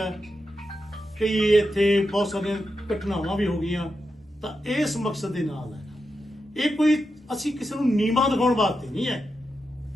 ਆ ਕਈ ਇੱਥੇ ਬਹੁਤ ਸਾਰੀਆਂ ਘਟਨਾਵਾਂ ਵੀ ਹੋ ਗਈਆਂ, ਤਾਂ ਇਸ ਮਕਸਦ ਦੇ ਨਾਲ ਹੈ। ਇਹ ਕੋਈ ਅਸੀਂ ਕਿਸੇ ਨੂੰ ਨੀਵਾਂ ਦਿਖਾਉਣ ਵਾਸਤੇ ਨਹੀਂ ਹੈ।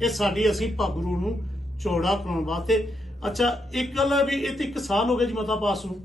ਇਹ ਸਾਡੀ ਅਸੀਂ ਭਗਰੂ ਨੂੰ ਚੌੜਾ ਕਰਾਉਣ ਵਾਸਤੇ। ਅੱਛਾ, ਇੱਕ ਗੱਲ ਹੈ ਵੀ ਇਹ ਤੇ ਇੱਕ ਸਾਲ ਹੋ ਗਿਆ ਜੀ ਮਤਾ ਪਾਸ ਨੂੰ।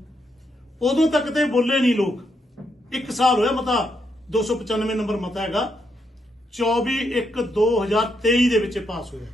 ਉਦੋਂ ਤੱਕ ਤੇ ਬੋਲੇ ਨਹੀਂ ਲੋਕ। ਇੱਕ ਸਾਲ ਹੋਇਆ ਮਤਾ 295 ਨੰਬਰ ਮਤਾ ਹੈਗਾ। 24 1 2023 ਦੇ ਵਿੱਚ ਪਾਸ ਹੋਇਆ।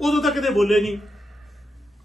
ਉਦੋਂ ਤੱਕ ਤੇ ਬੋਲੇ ਨਹੀਂ।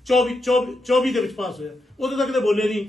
24 24 24 ਦੇ ਵਿੱਚ ਪਾਸ ਹੋਇਆ। ਉਦੋਂ ਤੱਕ ਤੇ ਬੋਲੇ ਨਹੀਂ।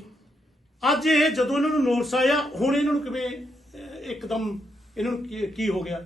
ਅੱਜ ਇਹ ਜਦੋਂ ਇਹਨਾਂ ਨੂੰ ਨੋਟਿਸ ਆਇਆ ਹੁਣ ਇਹਨਾਂ ਨੂੰ ਕਿਵੇਂ ਇੱਕਦਮ ਇਹਨਾਂ ਨੂੰ ਕੀ ਹੋ ਗਿਆ?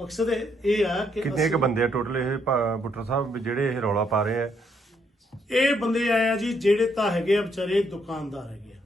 ਮਕਸਦ ਇਹ ਆ ਕਿ ਕਿੰਨੇ ਕ ਬੰਦੇ ਆ ਟੋਟਲ ਇਹ ਬੁੱਟਰ ਸਾਹਿਬ ਜਿਹੜੇ ਇਹ ਰੌਲਾ ਪਾ ਰਹੇ ਆ? ਇਹ ਬੰਦੇ ਆਏ ਆ ਜੀ ਜਿਹੜੇ ਤਾਂ ਹੈਗੇ ਆ ਵਿਚਾਰੇ ਦੁਕਾਨਦਾਰ ਹੈਗੇ ਆ।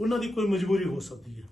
ਉਹਨਾਂ ਦੀ ਕੋਈ ਮਜਬੂਰੀ ਹੋ ਸਕਦੀ ਹੈ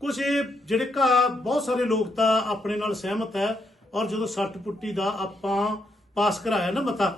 ਕੁਝ ਇਹ ਜਿਹੜੇ ਕਾ ਬਹੁਤ ਸਾਰੇ ਲੋਕ ਤਾਂ ਆਪਣੇ ਨਾਲ ਸਹਿਮਤ ਹੈ ਔਰ ਜਦੋਂ ਸੱਟ ਪੁੱਟੀ ਦਾ ਆਪਾਂ ਪਾਸ ਕਰਾਇਆ ਨਾ ਮਤਾ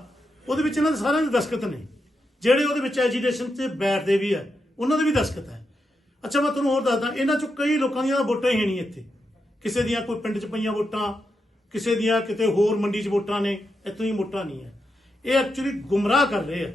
ਉਹਦੇ ਵਿੱਚ ਇਹਨਾਂ ਦੇ ਸਾਰਿਆਂ ਦੇ ਦਸਖਤ ਨੇ। ਜਿਹੜੇ ਉਹਦੇ ਵਿੱਚ ਐਜੀਟੇਸ਼ਨ ਤੇ ਬੈਠਦੇ ਵੀ ਹੈ ਉਹਨਾਂ ਦੇ ਵੀ ਦਸਖਤ ਹੈ ਅੱਛਾ, ਮੈਂ ਤੁਹਾਨੂੰ ਹੋਰ ਦੱਸਦਾ, ਇਹਨਾਂ ਚੋਂ ਕਈ ਲੋਕਾਂ ਦੀਆਂ ਵੋਟਾਂ ਹੀ ਨਹੀਂ ਇੱਥੇ। ਕਿਸੇ ਦੀਆਂ ਕੋਈ ਪਿੰਡ 'ਚ ਪਈਆਂ ਵੋਟਾਂ, ਕਿਸੇ ਦੀਆਂ ਕਿਤੇ ਹੋਰ ਮੰਡੀ 'ਚ ਵੋਟਾਂ ਨੇ, ਇੱਥੋਂ ਹੀ ਵੋਟਾਂ ਨਹੀਂ ਹੈ ਇਹ ਐਕਚੁਅਲੀ ਗੁੰਮਰਾਹ ਕਰ ਰਹੇ ਆ।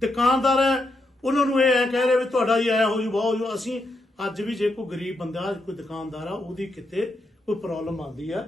ਦੁਕਾਨਦਾਰ ਹੈ, ਉਹਨਾਂ ਨੂੰ ਇਹ ਹੈ ਕਹਿ ਰਹੇ ਵੀ ਤੁਹਾਡਾ ਹੀ ਆਇਆ ਹੋ ਜੂ ਬਹੁਤ ਹੋ ਜੋ, ਅਸੀਂ ਅੱਜ ਵੀ ਜੇ ਕੋਈ ਗਰੀਬ ਬੰਦਾ, ਕੋਈ ਦੁਕਾਨਦਾਰ ਆ, ਉਹਦੀ ਕਿਤੇ ਕੋਈ ਪ੍ਰੋਬਲਮ ਆਉਂਦੀ ਆ,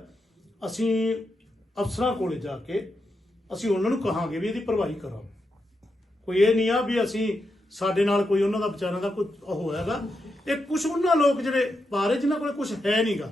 ਅਸੀਂ ਅਫਸਰਾਂ ਕੋਲੇ ਜਾ ਕੇ ਅਸੀਂ ਉਹਨਾਂ ਨੂੰ ਕਹਾਂਗੇ ਵੀ ਇਹਦੀ ਭਰਵਾਈ ਕਰੋ। ਕੋਈ ਇਹ ਨਹੀਂ ਆ ਵੀ ਅਸੀਂ ਸਾਡੇ ਨਾਲ ਕੋਈ ਉਹਨਾਂ ਦਾ ਵਿਚਾਰਾਂ ਦਾ ਕੋਈ ਉਹ ਹੈਗਾ। ਇਹ ਕੁਝ ਉਹਨਾਂ ਲੋਕ ਜਿਹੜੇ ਬਾਰੇ ਜਿਨ੍ਹਾਂ ਕੋਲੇ ਕੁਝ ਹੈ ਨਹੀਂਗਾ,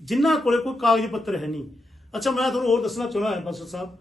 ਜਿਨ੍ਹਾਂ ਕੋਲੇ ਕੋਈ ਕਾਗਜ਼ ਪੱਤਰ ਹੈ ਨਹੀਂ। ਅੱਛਾ, ਮੈਂ ਤੁਹਾਨੂੰ ਹੋਰ ਦੱਸਣਾ ਚਾਹੁੰਦਾ ਹਾਂ ਬਸਰ ਸਾਹਿਬ,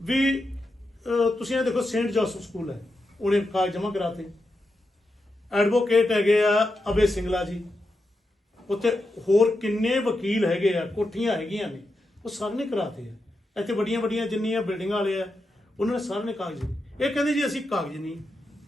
ਵੀ ਤੁਸੀਂ ਇਹ ਦੇਖੋ ਸੇਂਟ ਜੋਸਫ ਸਕੂਲ ਹੈ। ਉਹਨੇ ਕਾਗਜ਼ ਜਮ੍ਹਾਂ ਕਰਾਤੇ। ਐਡਵੋਕੇਟ ਹੈਗੇ ਆ ਅਬੇ ਸਿੰਗਲਾ ਜੀ। ਉੱਥੇ ਹੋਰ ਕਿੰਨੇ ਵਕੀਲ ਹੈਗੇ ਆ, ਕੋਠੀਆਂ ਹੈਗੀਆਂ ਨੇ, ਉਹ ਸਾਰੇ ਨੇ ਕਰਾਤੇ ਆ। ਇੱਥੇ ਵੱਡੀਆਂ ਵੱਡੀਆਂ ਜਿੰਨੀਆਂ ਬਿਲਡਿੰਗਾਂ ਵਾਲੇ ਆ ਉਹਨਾਂ ਨੇ ਸਾਰੇ ਨੇ ਕਾਗਜ਼ ਇਹ ਕਹਿੰਦੇ ਜੀ ਅਸੀਂ ਕਾਗਜ਼ ਨਹੀਂ।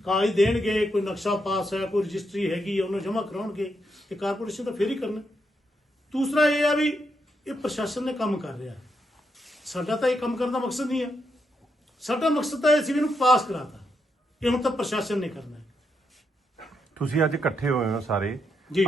ਕਾਗਜ਼ ਦੇਣਗੇ ਕੋਈ ਨਕਸ਼ਾ ਪਾਸ ਹੈ ਕੋਈ ਰਜਿਸਟਰੀ ਹੈਗੀ ਉਹਨੂੰ ਜਮ੍ਹਾਂ ਕਰਾਉਣਗੇ ਤੇ ਕਾਰਪੋਰੇਸ਼ਨ ਤਾਂ ਫੇਰ ਹੀ ਕਰਨਾ। ਦੂਸਰਾ ਇਹ ਆ ਵੀ ਇਹ ਪ੍ਰਸ਼ਾਸਨ ਨੇ ਕੰਮ ਕਰ ਰਿਹਾ। ਸਾਡਾ ਤਾਂ ਇਹ ਕੰਮ ਕਰਨ ਦਾ ਮਕਸਦ ਨਹੀਂ ਹੈ ਸਾਡਾ ਮਕਸਦ ਤਾਂ ਇਹ ਸੀ ਵੀ ਇਹਨੂੰ ਪਾਸ ਕਰਾਤਾ। ਇਹ ਹੁਣ ਤਾਂ ਪ੍ਰਸ਼ਾਸਨ ਨੇ ਕਰਨਾ। ਤੁਸੀਂ ਅੱਜ ਇਕੱਠੇ ਹੋਏ ਹੋ ਸਾਰੇ।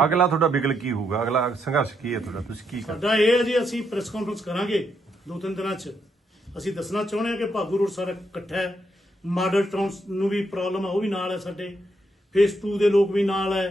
ਅਗਲਾ ਤੁਹਾਡਾ ਬਿਗਲ ਕੀ ਹੋਊਗਾ? ਅਗਲਾ ਸੰਘਰਸ਼ ਕੀ ਹੈ ਤੁਹਾਡਾ? ਤੁਸੀਂ ਕੀ ਸਾਡਾ ਇਹ ਹੈ ਜੀ ਅਸੀਂ ਪ੍ਰੈਸ ਕਾਨਫਰੰਸ ਕਰਾਂਗੇ। ਦੋ ਤਿੰਨ ਦਿਨਾਂ 'ਚ। ਅਸੀਂ ਦੱਸਣਾ ਚਾਹੁੰਦੇ ਹਾਂ ਕਿ ਭਾਗੂ ਰੋਡ ਸਾਰਾ ਇਕੱਠਾ ਹੈ। ਮਾਡਲ ਟਾਊਨਸ ਨੂੰ ਵੀ ਪ੍ਰੋਬਲਮ ਹੈ ਉਹ ਵੀ ਨਾਲ ਹੈ ਸਾਡੇ। ਫੇਸ 2 ਦੇ ਲੋਕ ਵੀ ਨਾਲ ਹੈ।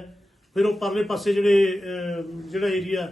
ਫਿਰ ਉਹ ਪਰਲੇ ਪਾਸੇ ਜਿਹੜੇ ਜਿਹੜਾ ਏਰੀਆ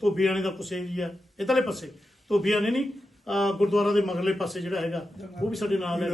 ਧੋਬੀਆਣੇ ਦਾ ਕੁਛ ਏਰੀਆ ਇਧਰਲੇ ਪਾਸੇ। ਧੋਬੀਆਣੇ ਨਹੀਂ ਅਹ, ਗੁਰਦੁਆਰਾ ਦੇ ਮਗਰਲੇ ਪਾਸੇ ਜਿਹੜਾ ਹੈਗਾ ਉਹ ਵੀ ਸਾਡੇ ਨਾਲ ਹੈ।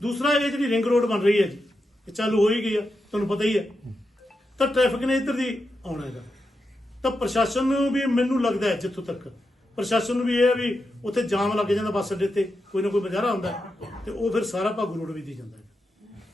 ਦੂਸਰਾ ਇਹ ਜਿਹੜੀ ਰਿੰਗ ਰੋਡ ਬਣ ਰਹੀ ਹੈ ਜੀ ਇਹ ਚਾਲੂ ਹੋ ਹੀ ਗਈ ਆ ਤੁਹਾਨੂੰ ਪਤਾ ਹੀ ਹੈ। ਤਾਂ ਟ੍ਰੈਫਿਕ ਨੇ ਇੱਧਰ ਦੀ ਆਉਣਾ ਹੈਗਾ। ਤਾਂ ਪ੍ਰਸ਼ਾਸਨ ਨੂੰ ਵੀ ਮੈਨੂੰ ਲੱਗਦਾ ਹੈ ਜਿੱਥੋਂ ਤੱਕ ਪ੍ਰਸ਼ਾਸਨ ਨੂੰ ਵੀ ਇਹ ਹੈ ਵੀ ਉੱਥੇ ਜਾਮ ਲੱਗ ਜਾਂਦਾ ਬੱਸ ਅੱਡੇ ਤੇ ਕੋਈ ਨਾ ਕੋਈ ਬਜ਼ਾਰਾ ਹੁੰਦਾ ਹੈ, ਤੇ ਉਹ ਫਿਰ ਸਾਰਾ ਭਾਗੂ ਰੋਡ ਵੀ ਦੀ ਜਾਂਦਾ ਹੈ।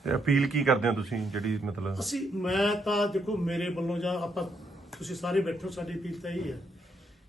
ਤੇ ਅਪੀਲ ਕੀ ਕਰਦੇ ਹੋ ਤੁਸੀਂ ਜਿਹੜੀ ਮਤਲਬ ਅਸੀਂ ਮੈਂ ਤਾਂ ਦੇਖੋ ਮੇਰੇ ਵੱਲੋਂ ਜਾਂ ਆਪਾਂ ਤੁਸੀਂ ਸਾਰੇ ਬੈਠੋ ਸਾਡੀ ਅਪੀਲ ਤਾਂ ਇਹ ਹੈ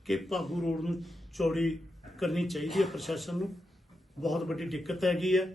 ਕਿ ਭਾਗੂ ਰੋਡ ਨੂੰ ਚੌੜੀ ਕਰਨੀ ਚਾਹੀਦੀ ਹੈ ਪ੍ਰਸ਼ਾਸਨ ਨੂੰ। ਬਹੁਤ ਵੱਡੀ ਦਿੱਕਤ ਹੈਗੀ ਹੈ।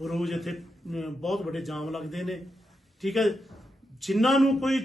ਰੋਜ਼ ਇੱਥੇ ਬਹੁਤ ਵੱਡੇ ਜਾਮ ਲੱਗਦੇ ਨੇ। ਠੀਕ ਹੈ ਜਿਨ੍ਹਾਂ ਨੂੰ ਕੋਈ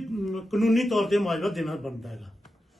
ਕਾਨੂੰਨੀ ਤੌਰ ਤੇ ਮੁਆਵਜ਼ਾ ਦੇਣਾ ਬਣਦਾ ਹੈਗਾ।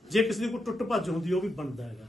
ਜੇ ਕਿਸੇ ਦੀ ਕੋਈ ਟੁੱਟ ਭੱਜ ਹੁੰਦੀ ਉਹ ਵੀ ਬਣਦਾ ਹੈਗਾ।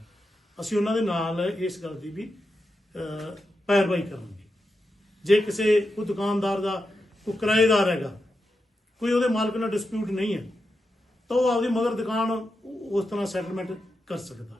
ਅਸੀਂ ਉਹਨਾਂ ਦੇ ਨਾਲ ਇਸ ਗੱਲ ਦੀ ਵੀ ਪੈਰਵਾਈ ਕਰਾਂਗੇ। ਜੇ ਕਿਸੇ ਕੋਈ ਦੁਕਾਨਦਾਰ ਦਾ ਕੋਈ ਕਿਰਾਏਦਾਰ ਹੈਗਾ, ਕੋਈ ਉਹਦੇ ਮਾਲਕ ਨਾਲ ਡਿਸਪਿਊਟ ਨਹੀਂ ਹੈ, ਤਾਂ ਉਹ ਆਪਦੀ ਮਗਰ ਦੁਕਾਨ ਉਸ ਤਰ੍ਹਾਂ ਸੈਟਲਮੈਂਟ ਕਰ ਸਕਦਾ।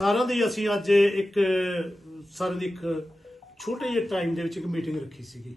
ਸਾਰਿਆਂ ਦੀ ਅਸੀਂ ਅੱਜ ਇੱਕ, ਸਾਰਿਆਂ ਦੀ ਇੱਕ ਛੋਟੇ ਜਿਹੇ ਟਾਈਮ ਦੇ ਵਿੱਚ ਇੱਕ ਮੀਟਿੰਗ ਰੱਖੀ ਸੀਗੀ।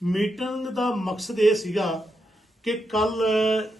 ਮੀਟਿੰਗ ਦਾ ਮਕਸਦ ਇਹ ਸੀਗਾ ਕਿ ਕੱਲ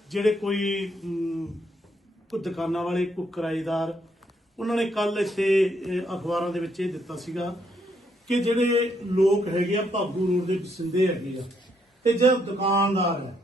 ਜਿਹੜੇ ਕੋਈ ਕੋਈ ਦੁਕਾਨਾਂ ਵਾਲੇ ਕੋਈ ਕਿਰਾਏਦਾਰ, ਉਹਨਾਂ ਨੇ ਕੱਲ ਇੱਥੇ ਅਖਬਾਰਾਂ ਦੇ ਵਿੱਚ ਇਹ ਦਿੱਤਾ ਸੀਗਾ ਕਿ ਜਿਹੜੇ ਲੋਕ ਹੈਗੇ ਆ, ਭਾਗੂ ਰੋਡ ਦੇ ਵਸਿੰਦੇ ਹੈਗੇ ਆ, ਤੇ ਜਿਹੜਾ ਦੁਕਾਨਦਾਰ ਹੈ,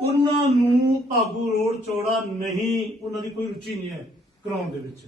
ਉਹਨਾਂ ਨੂੰ ਭਾਗੂ ਰੋਡ ਚੌੜਾ ਨਹੀਂ, ਉਹਨਾਂ ਦੀ ਕੋਈ ਰੁਚੀ ਨਹੀਂ ਹੈ ਕਰਾਉਣ ਦੇ ਵਿੱਚ।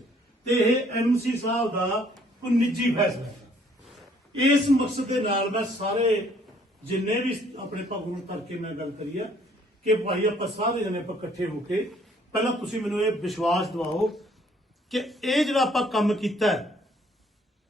ਤੇ ਇਹ ਐਮਸੀ ਸਾਹਿਬ ਦਾ ਕੋਈ ਨਿੱਜੀ ਫੈਸਲਾ ਹੈ। ਇਸ ਮਕਸਦ ਦੇ ਨਾਲ ਮੈਂ ਸਾਰੇ ਜਿੰਨੇ ਵੀ ਆਪਣੇ ਭਾਗੂ ਰੋਡ ਕਰਕੇ ਮੈਂ ਗੱਲ ਕਰੀ ਆ, ਕਿ ਭਾਈ ਆਪਾਂ ਸਾਰੇ ਜਣੇ ਆਪਾਂ ਇਕੱਠੇ ਹੋ ਕੇ ਪਹਿਲਾਂ ਤੁਸੀਂ ਮੈਨੂੰ ਇਹ ਵਿਸ਼ਵਾਸ ਦਿਵਾਓ ਕਿ ਇਹ ਜਿਹੜਾ ਆਪਾਂ ਕੰਮ ਕੀਤਾ ਹੈ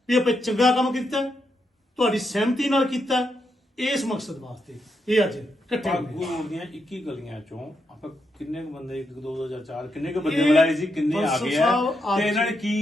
ਵੀ ਆਪਾਂ ਚੰਗਾ ਕੰਮ ਕੀਤਾ ਤੁਹਾਡੀ ਸਹਿਮਤੀ ਨਾਲ ਕੀਤਾ ਇਸ ਮਕਸਦ ਵਾਸਤੇ ਇਹ ਅੱਜ ਇਕੱਠੇ ਭਾਗੂ ਹੋਏ ਰੋਡ ਦੀਆਂ 21 ਗਲੀਆਂ ਚੋਂ ਆਪਾਂ ਕਿੰਨੇ ਕੁ ਬੰਦੇ 1 2 ਜਾਂ 4 ਕਿੰਨੇ ਕੁ ਬੰਦੇ ਮਿਲਾਏ ਸੀ ਕਿੰਨੇ ਆ ਗਏ ਆ? ਤੇ ਇਹਨਾਂ ਨੇ ਕੀ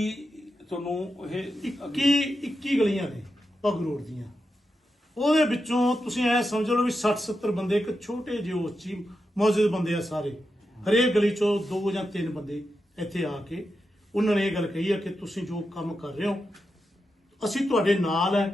ਤੁਹਾਨੂੰ ਇਹ 21 21 ਗਲੀਆਂ ਨੇ ਪਗ ਰੋਡ ਦੀਆਂ। ਉਹਦੇ ਵਿੱਚੋਂ ਤੁਸੀਂ ਐ ਸਮਝ ਲਓ ਵੀ 60 70 ਬੰਦੇ ਇੱਕ ਛੋਟੇ ਜਿਹੇ ਉਸ 'ਚ ਮੌਜੂਦ ਬੰਦੇ ਆ ਸਾਰੇ। ਹਰੇਕ ਗਲੀ ਚੋਂ ਦੋ ਜਾਂ ਤਿੰਨ ਬੰਦੇ ਇੱਥੇ ਆ ਕੇ ਉਹਨਾਂ ਨੇ ਇਹ ਗੱਲ ਕਹੀ ਆ ਕਿ ਤੁਸੀਂ ਜੋ ਕੰਮ ਕਰ ਰਹੇ ਹੋ, ਅਸੀਂ ਤੁਹਾਡੇ ਨਾਲ ਹੈ,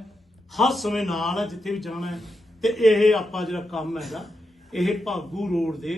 ਹਰ ਸਮੇਂ ਨਾਲ ਹੈ, ਜਿੱਥੇ ਵੀ ਜਾਣਾ ਹੈ। ਤੇ ਇਹ ਆਪਾਂ ਜਿਹੜਾ ਕੰਮ ਹੈਗਾ, ਇਹ ਭਾਗੂ ਰੋਡ ਦੇ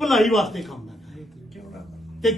ਭਲਾਈ ਵਾਸਤੇ ਕੰਮ ਹੈਗਾ। ਤੇ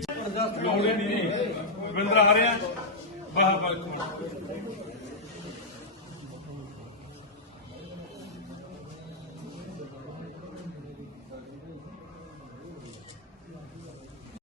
ਲੋੜ ਨਹੀਂ ਬਿੰਦਰ ਆ ਰਿਹਾ। ਬਾਹਰ ਬਾਹਰ।